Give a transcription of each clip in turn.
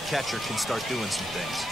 your catcher can start doing some things.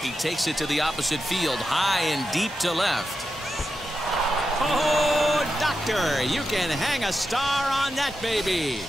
He takes it to the opposite field, high and deep to left. Oh, doctor, you can hang a star on that baby.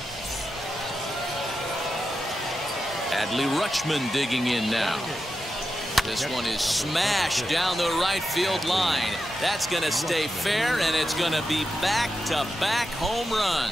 Adley Rutschman digging in now. This one is smashed down the right field line. That's going to stay fair, and it's going to be back-to-back -back home run.